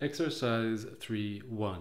Exercise 3-1.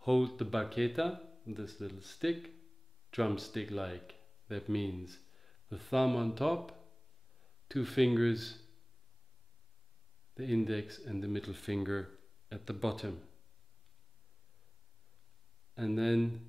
Hold the baqueta, this little stick, drumstick like. That means the thumb on top, two fingers, the index and the middle finger at the bottom. And then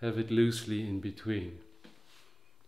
have it loosely in between.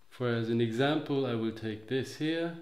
For as an example, I will take this here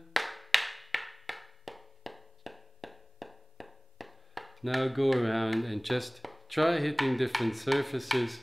Now go around and just try hitting different surfaces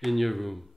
in your room.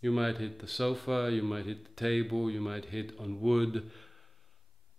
You might hit the sofa, you might hit the table, you might hit on wood,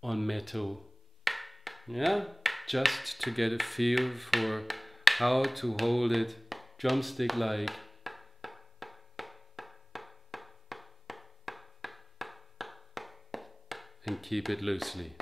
on metal. Yeah, just to get a feel for how to hold it drumstick like. And keep it loosely.